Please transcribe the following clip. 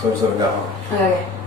So so we got home. Okay.